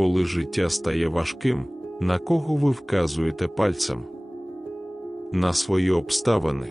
Коли життя стає важким, на кого ви вказуєте пальцем? На свої обставини,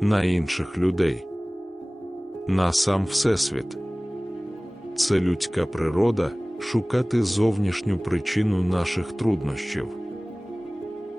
на інших людей, на сам Всесвіт. Це людська природа шукати зовнішню причину наших труднощів.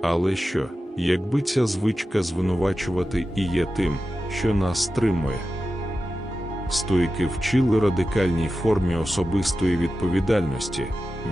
Але що, якби ця звичка звинувачувати і є тим, що нас стримує? Стойки вчили радикальній формі особистої відповідальності,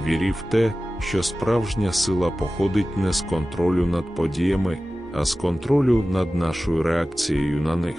вірі в те, що справжня сила походить не з контролю над подіями, а з контролю над нашою реакцією на них.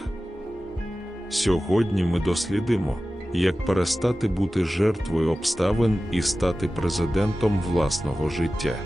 Сьогодні ми дослідимо, як перестати бути жертвою обставин і стати президентом власного життя.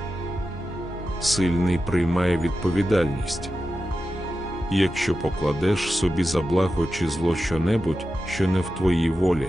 Сильний приймає відповідальність. Якщо покладеш собі за благо чи зло щонебудь, що не в твоїй волі,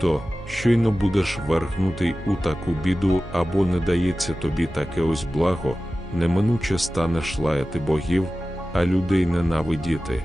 то щойно будеш вергнутий у таку біду або не дається тобі таке ось благо, неминуче станеш лаяти богів, а людей ненавидіти.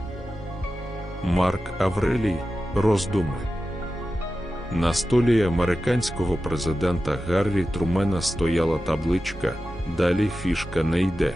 Марк Аврелій роздуми на столі американського президента Гаррі Трумена стояла табличка Далі фішка не йде.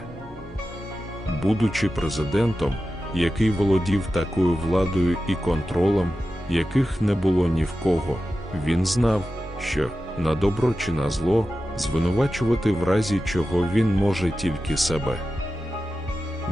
Будучи президентом, який володів такою владою і контролем, яких не було ні в кого, він знав, що на добро чи на зло звинувачувати в разі чого він може тільки себе.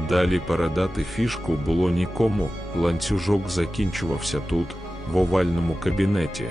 Далі передати фішку було нікому, ланцюжок закінчувався тут, в овальному кабінеті.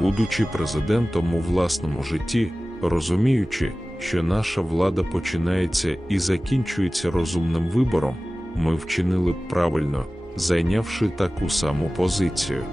Будучи президентом у власному житті, розуміючи, що наша влада починається і закінчується розумним вибором, ми вчинили б правильно, зайнявши таку саму позицію.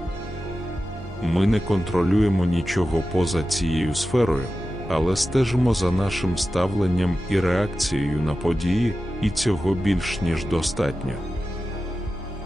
Ми не контролюємо нічого поза цією сферою, але стежимо за нашим ставленням і реакцією на події, і цього більш ніж достатньо.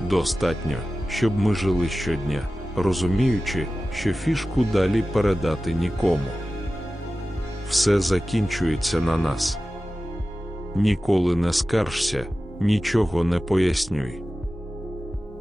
Достатньо, щоб ми жили щодня, розуміючи, що фішку далі передати нікому. Все закінчується на нас. Ніколи не скаржся, нічого не пояснюй.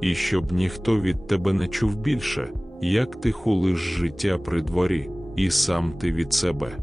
І щоб ніхто від тебе не чув більше, як ти хулиш життя при дворі, і сам ти від себе.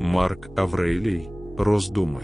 Марк Аврелій, роздуми.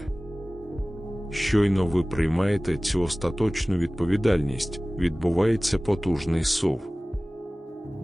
Щойно ви приймаєте цю остаточну відповідальність, відбувається потужний сув.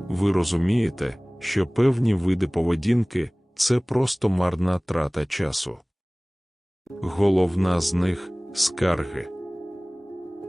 Ви розумієте, що певні види поведінки це просто марна трата часу. Головна з них скарги.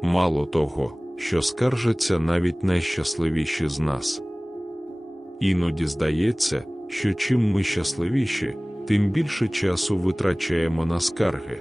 Мало того, що скаржаться навіть найщасливіші з нас. Іноді здається, що чим ми щасливіші, тим більше часу витрачаємо на скарги.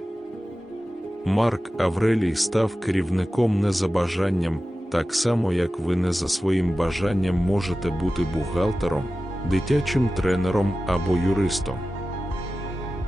Марк Аврелій став керівником не за бажанням, так само як ви не за своїм бажанням можете бути бухгалтером, дитячим тренером або юристом.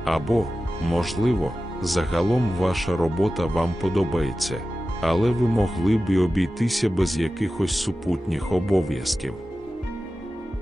Або, можливо, загалом ваша робота вам подобається, але ви могли б і обійтися без якихось супутніх обов'язків.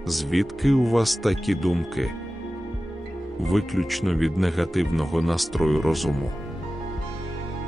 Звідки у вас такі думки? Виключно від негативного настрою розуму.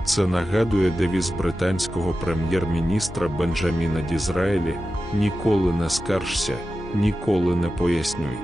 Це нагадує девіз британського прем'єр-міністра Бенджаміна Дізраелі ніколи не скаржся, ніколи не пояснюй.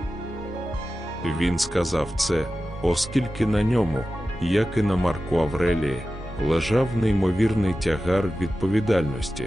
Він сказав це, оскільки на ньому, як і на Марку Аврелії, лежав неймовірний тягар відповідальності.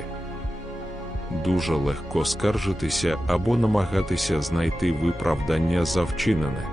Дуже легко скаржитися або намагатися знайти виправдання за вчинене.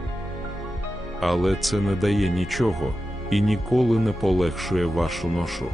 Але це не дає нічого і ніколи не полегшує вашу ношу.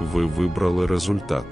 Ви вибрали результат,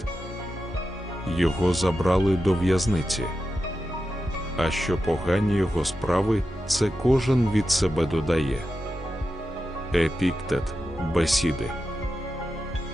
його забрали до в'язниці. А що погані його справи, це кожен від себе додає. Епіктет бесіди.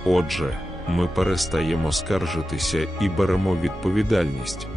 Отже, ми перестаємо скаржитися і беремо відповідальність.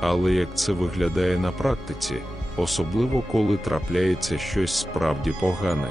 Але як це виглядає на практиці, особливо коли трапляється щось справді погане.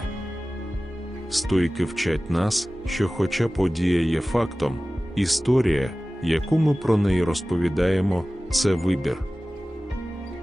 Стойки вчать нас, що, хоча подія є фактом, історія, яку ми про неї розповідаємо, це вибір.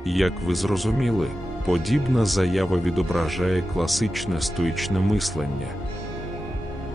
Як ви зрозуміли, подібна заява відображає класичне стоїчне мислення.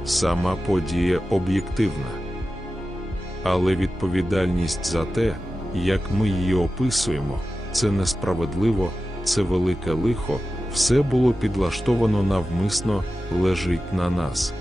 Сама подія об'єктивна, але відповідальність за те, як ми її описуємо, це несправедливо, це велике лихо, все було підлаштовано навмисно, лежить на нас.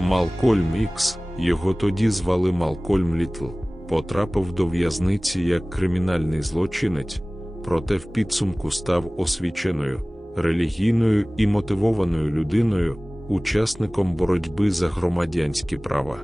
Малкольм Ікс, його тоді звали Малкольм Літл, потрапив до в'язниці як кримінальний злочинець, проте в підсумку став освіченою, релігійною і мотивованою людиною, учасником боротьби за громадянські права.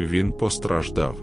Він постраждав.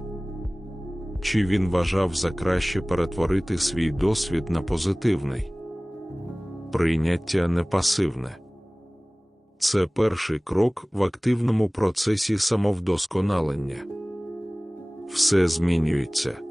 Чи він вважав за краще перетворити свій досвід на позитивний? Прийняття не пасивне. Це перший крок в активному процесі самовдосконалення. Все змінюється.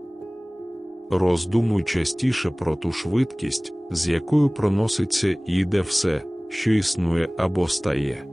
Роздумуй частіше про ту швидкість, з якою проноситься і йде все, що існує або стає.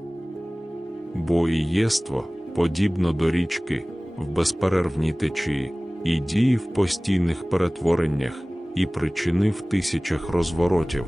Бо і єство, подібно до річки, в безперервній течії, і діє в постійних перетвореннях, і причини в тисячах розворотів.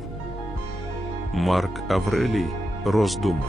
Марк Аврелій роздуми.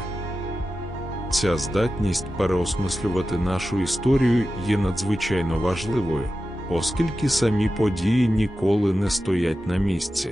Ця здатність переосмислювати нашу історію є надзвичайно важливою, оскільки самі події ніколи не стоять на місці.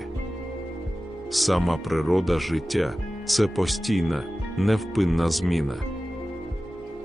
Сама природа життя це постійна, невпинна зміна.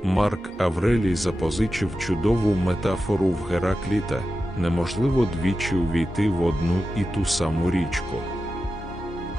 Марк Аврелій запозичив чудову метафору в Геракліта неможливо двічі увійти в одну і ту саму річку.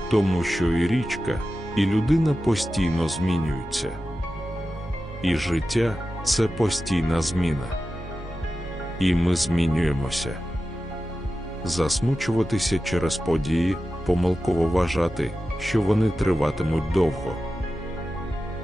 Тому що і річка, і людина постійно змінюються. І життя це постійна зміна. І ми змінюємося. Засмучуватися через події, помилково вважати, що вони триватимуть довго,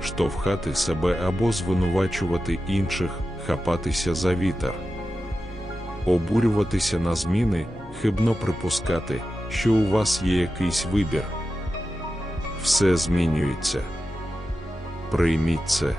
штовхати себе або звинувачувати інших, хапатися за вітер, обурюватися на зміни, хибно припускати, що у вас є якийсь вибір. Все змінюється. Прийміть це.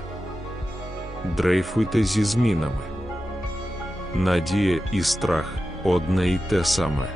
Дрейфуйте зі змінами. Надія і страх одне й те саме.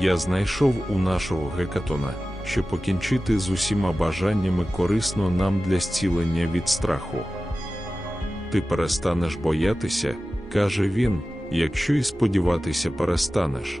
Я знайшов у нашого гекатона, що покінчити з усіма бажаннями корисно нам для зцілення від страху. Ти перестанеш боятися, каже він, якщо і сподіватися перестанеш.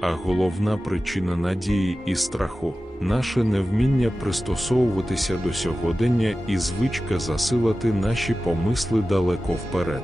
А головна причина надії і страху наше невміння пристосовуватися до сьогодення і звичка засилати наші помисли далеко вперед.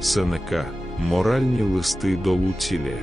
Сенека Моральні листи до Луцілія.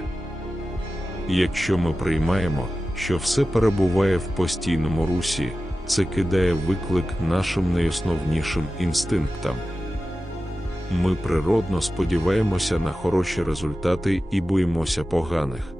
Якщо ми приймаємо, що все перебуває в постійному русі, це кидає виклик нашим найосновнішим інстинктам. Ми природно сподіваємося на хороші результати і боїмося поганих.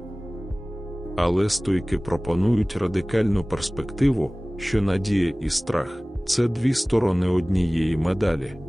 Але стойки пропонують радикальну перспективу, що надія і страх це дві сторони однієї медалі.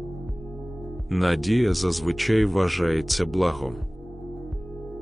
Надія зазвичай вважається благом,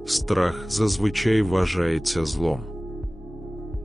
страх зазвичай вважається злом.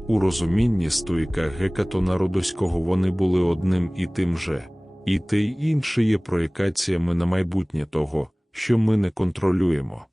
У розумінні стойка Гекатона Родоського вони були одним і тим же, і те й інше є проєкаціями на майбутнє того, що ми не контролюємо.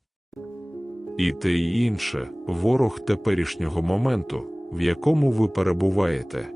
І те й інше ворог теперішнього моменту, в якому ви перебуваєте.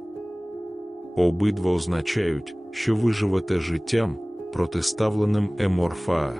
Обидва означають, що ви живете життям, протиставленим еморфаа.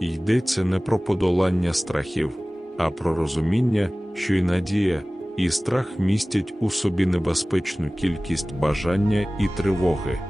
Йдеться не про подолання страхів, а про розуміння, що і надія, і страх містять у собі небезпечну кількість бажання і тривоги.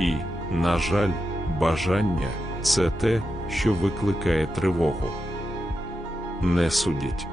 І, на жаль, бажання це те, що викликає тривогу. Не судіть.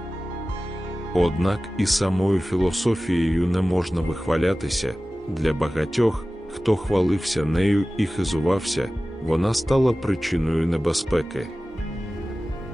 Однак і самою філософією не можна вихвалятися для багатьох, хто хвалився нею і хизувався, вона стала причиною небезпеки.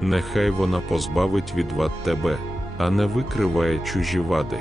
Нехай вона позбавить від вад тебе, а не викриває чужі вади.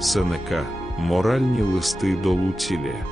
Сенека Моральні листи до Луцілія.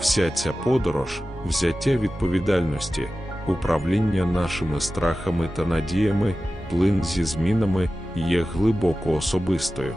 Вся ця подорож, взяття відповідальності, управління нашими страхами та надіями, плин зі змінами є глибоко особистою.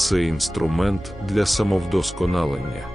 Це інструмент для самовдосконалення.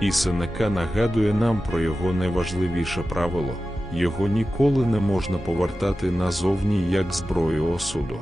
І Сенека нагадує нам про його найважливіше правило його ніколи не можна повертати назовні як зброю осуду.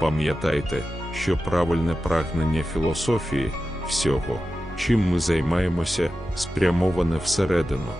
Пам'ятайте, що правильне прагнення філософії всього, чим ми займаємося, спрямоване всередину.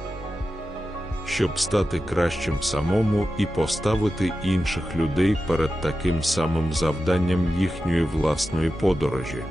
Щоб стати кращим самому і поставити інших людей перед таким самим завданням їхньої власної подорожі.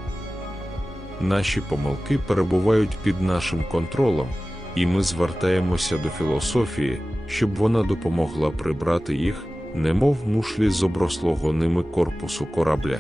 Наші помилки перебувають під нашим контролем, і ми звертаємося до філософії, щоб вона допомогла прибрати їх, немов мушлі з оброслого ними корпусу корабля.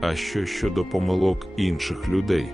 А що щодо помилок інших людей?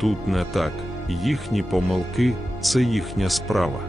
Тут не так, їхні помилки це їхня справа.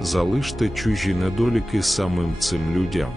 Залиште чужі недоліки самим цим людям.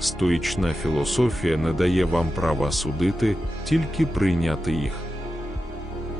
Стоїчна філософія не дає вам права судити, тільки прийняти їх.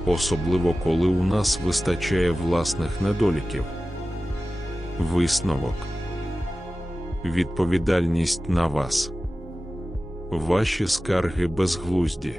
Особливо коли у нас вистачає власних недоліків. Висновок. Відповідальність на вас. Ваші скарги безглузді.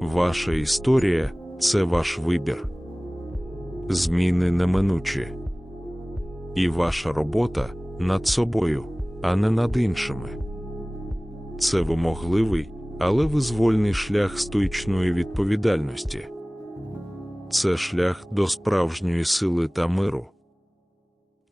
Ваша історія це ваш вибір. Зміни неминучі. І ваша робота над собою, а не над іншими. Це вимогливий, але визвольний шлях стоїчної відповідальності. Це шлях до справжньої сили та миру.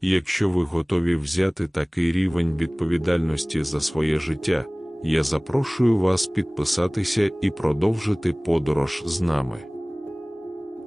Якщо ви готові взяти такий рівень відповідальності за своє життя, я запрошую вас підписатися і продовжити подорож з нами.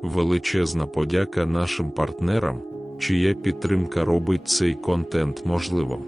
Величезна подяка нашим партнерам, чия підтримка робить цей контент можливим.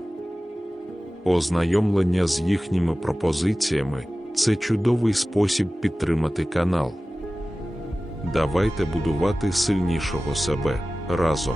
Ознайомлення з їхніми пропозиціями це чудовий спосіб підтримати канал. Давайте будувати сильнішого себе разом.